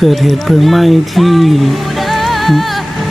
เกิดเหตุเพลิงไหม้ที่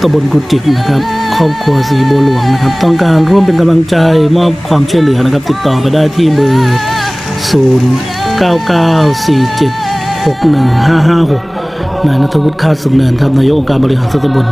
ตำบลกุจิกนะครับครอบครัวสีบัวหลวงนะครับ ต้องการร่วมเป็นกำลังใจมอบความช่วยเหลือนะครับ ติดต่อไปได้ที่เบอร์ 0 9 9 4 7 6 1 5 5 6 นายนัทวุฒิคาดสุนเนินครับนายกองค์การบริหารส่วนตำบล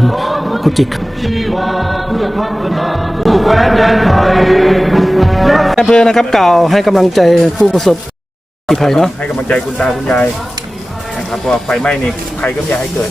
กุจิกครับอำเภอนะครับกล่าวให้กำลังใจผู้ประสบภัยเนาะให้กำลังใจคุณตาคุณยาย นะครับเพราะว่าไฟไหม้นี่ใครก็ไม่อยากให้เกิด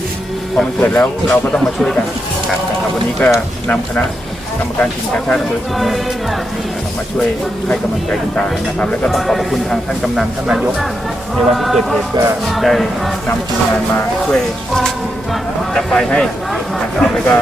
พอมันเกิดแล้วเราก็ต้องมาช่วยกันนะครับวันนี้ก็นำคณะกรรมการทีมการชาติอำเภอสุนเนินนะครับมาช่วยให้กำลังใจคุณตานะครับ แล้วก็ต้องขอบพระคุณทางท่านกำนันท่านนายก ในวันที่เกิดเหตุก็ได้นำทีมงานมาช่วยดับไฟให้นะครับแล้วก็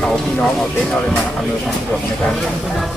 เอาพี่น้องเอาเต็นท์เอาอะไรมาอำนวยความสะดวกในการ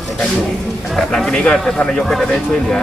ในการอยู่นะครับหลังจากนี้ก็ท่านนายกก็จะได้ช่วยเหลือ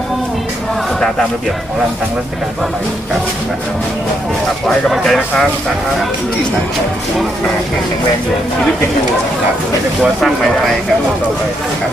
คุณตาตามระเบียบของรังทางราชการต่อไปครับครับขอให้กำลังใจนะครับคุณตาครับแข็งแรงอยู่ชีวิตยังอยู่ครับไม่ต้องกลัวสร้างใหม่ไปครับต่อไปครั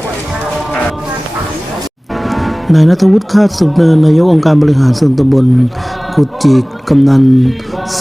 บ นายนัทวุฒิคาดสุขเนินนายกองค์การบริหารส่วนตำบลกุจิกกำนัน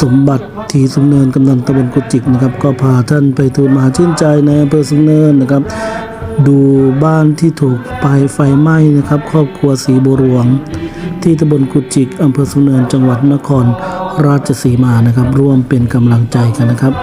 สมบัติทีสุขเนินกำนันตำบลกุจิกนะครับ ก็พาท่านไปทูลมหาชื่นใจในอำเภอสุขเนินนะครับ ดูบ้านที่ถูกไฟไฟไหม้นะครับ ครอบครัวสีบัวหลวง ที่ตำบลกุจิกอำเภอสุขเนินจังหวัดนครราชสีมานะครับ ร่วมเป็นกำลังใจกันนะครับ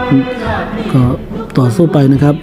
ก็ต่อสู้ไปนะครับ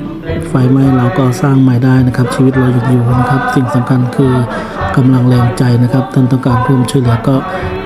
ไฟไหม้เราก็สร้างใหม่ได้นะครับ ชีวิตเรายังอยู่นะครับ สิ่งสำคัญคือ กำลังแรงใจนะครับ ท่านต้องการร่วมช่วยเหลือก็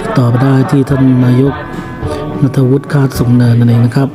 ติดต่อไปได้ที่ท่านนายกนัทวุฒิคาดสุงเนินนั่นเองนะครับ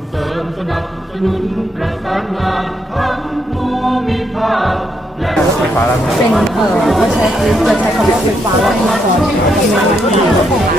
เป็นเอ่อเขาใช้จะใช้คำว่าไฟฟ้าแรงร้อน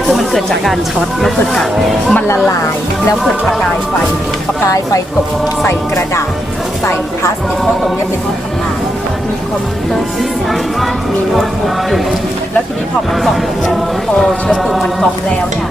คือมันเกิดจากการช็อตแล้วเกิดการมันละลาย แล้วเกิดประกายไฟ ประกายไฟตกใส่กระดาษ ใส่พลาสติกเพราะตรงนี้เป็นที่ทำงาน มีคอมพิวเตอร์มีโน้ตบุ๊กอยู่แล้วทีนี้พอมันกล่องแล้วพอเชื้อเพลิงมันกล่องแล้วเนี่ย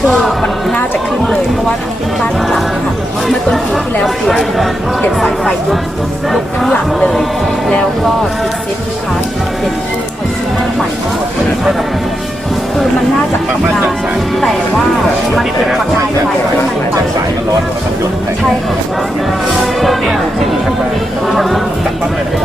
คือมันน่าจะขึ้นเลย เพราะว่าที่บ้านหลังค่ะเมื่อต้นปีที่แล้วเปลี่ยนเปลี่ยนสายไฟยุบลุกข้างหลังเลย แล้วก็ติดเซฟตี้คาร์เปลี่ยนคอนซูเมอร์ใหม่ทั้งหมดเลย คือมันน่าจะทำงานแต่ว่ามันเป็นประกายไฟที่มันไปสายมันร้อนมันหยดใช่ค่ะ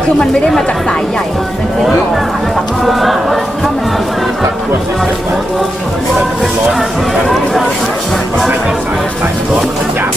คือมันไม่ได้มาจากสายใหญ่มันเป็นของสายตัดขั้วถ้ามันตัดขั้เป็นร้อนมันไม่ใช่สายสายร้อนมันยาง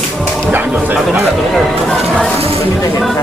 ยางหยดเส่ตรงนี้แหละตรงนี้จะเห็นครั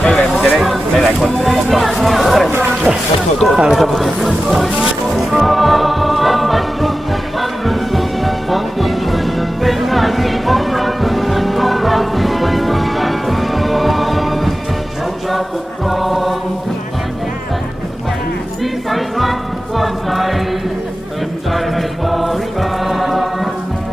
ไม่เลยมันจะได้หลายๆคนมองต่อก็เลยครับ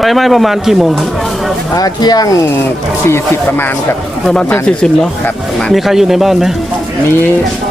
ไฟไหม้ประมาณกี่โมงครับอ่าเที่ยง 40 ประมาณครับประมาณเที่ยง40เนอะครับประมาณมีใครอยู่ในบ้านไหมมี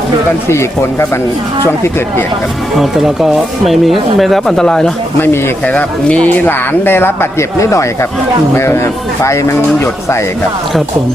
อยู่กัน4คนครับมันช่วงที่เกิดเหตุครับ อ๋อแต่เราก็ไม่มีไม่ได้รับอันตรายเนาะ ไม่มีใครรับมีหลานได้รับบาดเจ็บนิดหน่อยครับเอ่อไฟมันหยดใส่ครับครับผม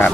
ครับ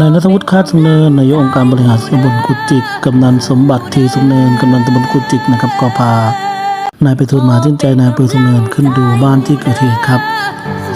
นายนัทวุฒิคาดสุงเนินนายกองค์การบริหารตำบลกุจิกกำนันสมบัติทีสุงเนินกำนันตำบลกุจิกนะครับก็พา นายไปทูลมาชื่นใจนายอำเภอสุเนินขึ้นดูบ้านที่เกิดเหตุครับ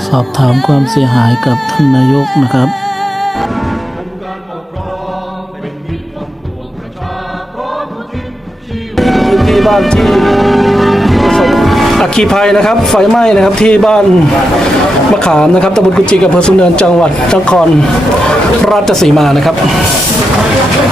สอบถามความเสียหายกับท่านนายกนะครับที่บ้านที่ประสบอัคคีภัยนะครับไฟไหม้นะครับที่บ้านมะขามนะครับตำบลกุจิกอำเภอสุนเนินจังหวัดนครราชสีมานะครับ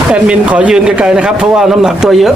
แอดมินขอยืนไกลๆนะครับ เพราะว่าน้ำหนักตัวเยอะ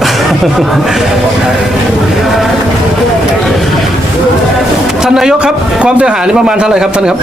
ท่านนายกครับ ความเสียหายนี่ประมาณเท่าไหร่ครับท่านครับ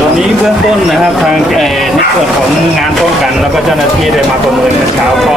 ตอนนี้เบื้องต้นนะครับทางเอ่อในส่วนของงานป้องกัน แล้วก็เจ้าหน้าที่ได้มาประเมินเมื่อเช้าก็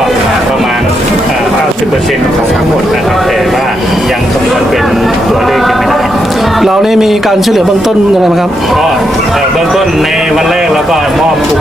ประมาณเอ่อ90%ของทั้งหมดนะครับ แต่ว่ายังคำนวณเป็นตัวเลขยังไม่ได้ เรานี่มีการช่วยเหลือเบื้องต้นยังไงบ้างครับ ก็เอ่อเบื้องต้นในวันแรกเราก็มอบทุก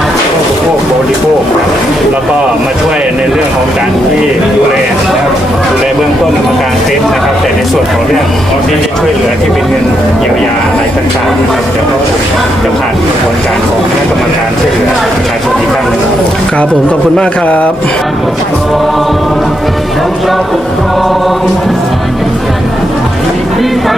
พวกบริโภคครับแล้วก็มาช่วยในเรื่องของการที่ดูแลนะครับดูแลเบื้องต้นกรรมการเต็นท์นะครับ แต่ เรื่องเรื่องที่ช่วยเหลือที่เป็นเงินเยียวยาอะไรต่างๆนะครับเดี๋ยวก็จะผ่านกระบวนการของคณะกรรมการช่วยเหลือประชาชนอีกครั้งหนึ่งครับผมขอบคุณมากครับ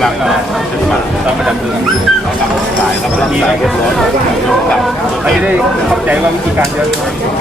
หลังจากจะมาเรามาดำเนินเรารับสายรับสายเรียบร้อยเราก็หายเรื่องกลับไม่ได้เข้าใจว่าวิธีการจะ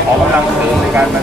ขอกำลังเสริมในการมา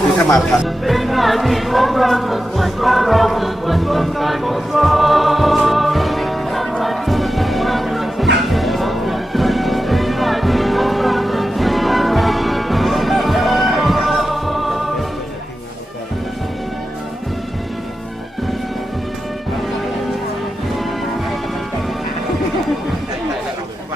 คือถ้ามาทำขอเ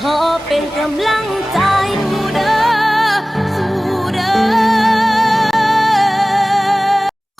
ขอเป็นกำลังใจสู้เด้อสู้เด้อ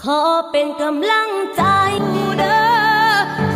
ขอเป็นกำลังใจสู้เด้อ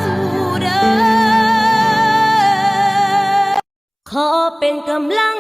สู้เด้อขอเป็นกำลัง